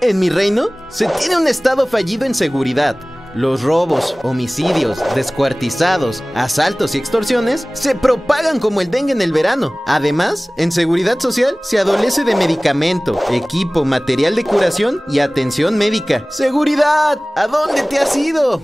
En mi reino se tiene un estado fallido en seguridad. Los robos, homicidios, descuartizados, asaltos y extorsiones se propagan como el dengue en el verano. Además, en seguridad social se adolece de medicamento, equipo, material de curación y atención médica. ¡Seguridad! ¿A dónde te has ido?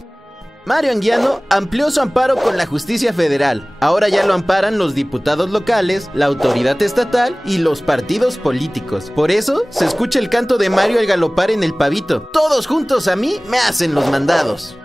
Mario Anguiano amplió su amparo con la justicia federal. Ahora ya lo amparan los diputados locales, la autoridad estatal y los partidos políticos. Por eso se escucha el canto de Mario al galopar en el pavito. Todos juntos a mí me hacen los mandados.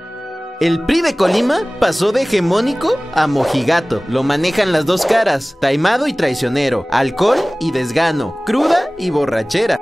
El PRI de Colima pasó de hegemónico a mojigato. Lo manejan las dos caras, taimado y traicionero, alcohol y desgano, cruda y borrachera.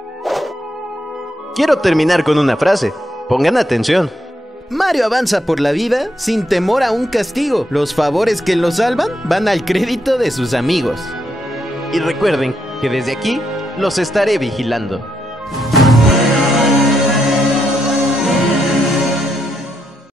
Quiero terminar con una frase. Pongan atención. Mario avanza por la vida sin temor a un castigo. Los favores que lo salvan van al crédito de sus amigos. Y recuerden que desde aquí los estaré vigilando.